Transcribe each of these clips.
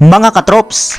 Mga katrops,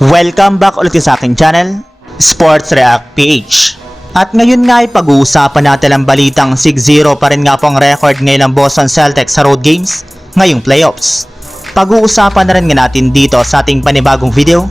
welcome back ulit sa aking channel, Sports React PH. At ngayon nga ay pag-uusapan natin ang balitang 6-0 pa rin nga po ang record ngayon ng Boston Celtics sa road games ngayong playoffs. Pag-uusapan na rin nga natin dito sa ating panibagong video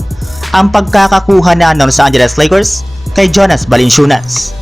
ang pagkakakuha na ng Los Angeles Lakers kay Jonas Valanciunas.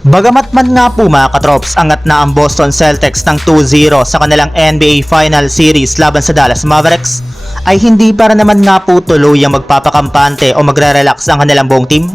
Bagamat man nga po mga katrops angat na ang Boston Celtics ng 2-0 sa kanilang NBA Final Series laban sa Dallas Mavericks, ay hindi para naman nga po tuluyang magpapakampante o magre-relax ang kanilang buong team.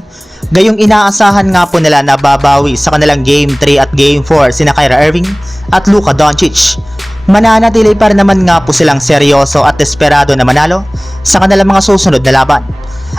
Gayong inaasahan nga po nila na babawi sa kanilang Game 3 at Game 4 sina Kyra Irving at Luka Doncic. Mananatili pa rin naman nga po silang seryoso at desperado na manalo sa kanilang mga susunod na laban.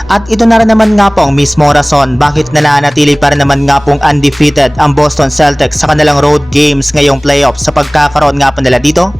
At ito na rin naman nga po ang mismo rason bakit nananatili pa rin naman nga pong undefeated ang Boston Celtics sa kanilang road games ngayong playoffs sa pagkakaroon nga po nila dito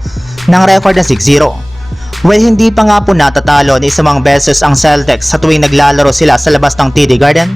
ng record na 6-0. Well, hindi pa nga po natatalo ni isang beses ang Celtics sa tuwing naglalaro sila sa labas ng TD Garden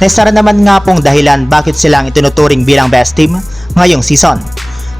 na isa naman nga pong dahilan bakit silang itinuturing bilang best team ngayong season.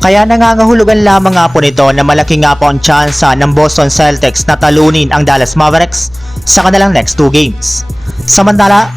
Kaya nangangahulugan lamang nga po nito na malaki nga po ang tsansa ng Boston Celtics na talunin ang Dallas Mavericks sa kanilang next two games. Samantala,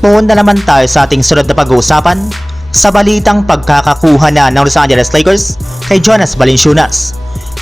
pumunta naman tayo sa ating sunod na pag-uusapan sa balitang pagkakakuha na ng Los Angeles Lakers kay Jonas Valanciunas.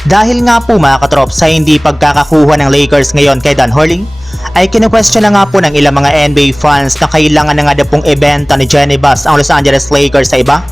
Dahil nga po mga katrop sa hindi pagkakakuha ng Lakers ngayon kay Dan Horling, ay kinukwestiyon na nga po ng ilang mga NBA fans na kailangan na nga na pong ibenta ni Jenny Bass ang Los Angeles Lakers sa iba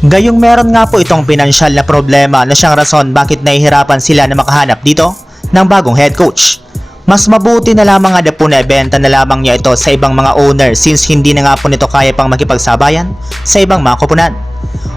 Gayong meron nga po itong pinansyal na problema na siyang rason bakit nahihirapan sila na makahanap dito ng bagong head coach. Mas mabuti na lamang nga po na ibenta na lamang niya ito sa ibang mga owner since hindi na nga po nito kaya pang makipagsabayan sa ibang mga kupunan.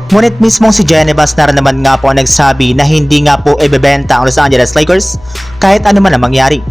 Ngunit mismong si Genevas na rin naman nga po ang nagsabi na hindi nga po ibebenta ang Los Angeles Lakers kahit ano man ang mangyari.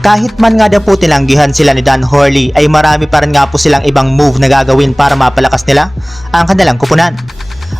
Kahit man nga daw po tinanggihan sila ni Dan Horley ay marami pa rin nga po silang ibang move na gagawin para mapalakas nila ang kanilang kupunan.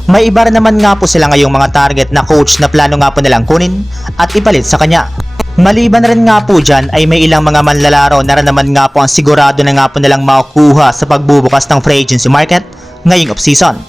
May iba naman nga po sila ngayong mga target na coach na plano nga po nilang kunin at ipalit sa kanya. Maliban na rin nga po dyan ay may ilang mga manlalaro na rin naman nga po ang sigurado na nga po nilang makukuha sa pagbubukas ng free agency market ngayong off-season.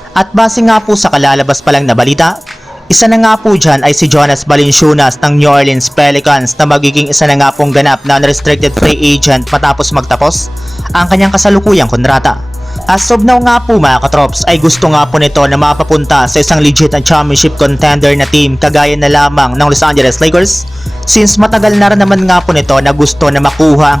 At base nga po sa kalalabas pa lang na balita, isa na nga po dyan ay si Jonas Valanciunas ng New Orleans Pelicans na magiging isa na nga pong ganap na unrestricted free agent matapos magtapos ang kanyang kasalukuyang kontrata. As of now nga po mga katrops ay gusto nga po nito na mapapunta sa isang legit na championship contender na team kagaya na lamang ng Los Angeles Lakers since matagal na rin naman nga po nito na gusto na makuha ang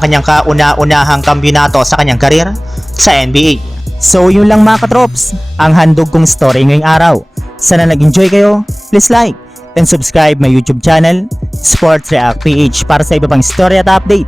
kanyang kauna-unahang kampiyonato sa kanyang karir sa NBA. So yun lang mga katrops, ang handog kong story ngayong araw. Sana nag-enjoy kayo, please like and subscribe my YouTube channel, Sports React PH para sa iba pang story at update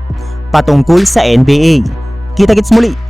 patungkol sa NBA. Kita-kits muli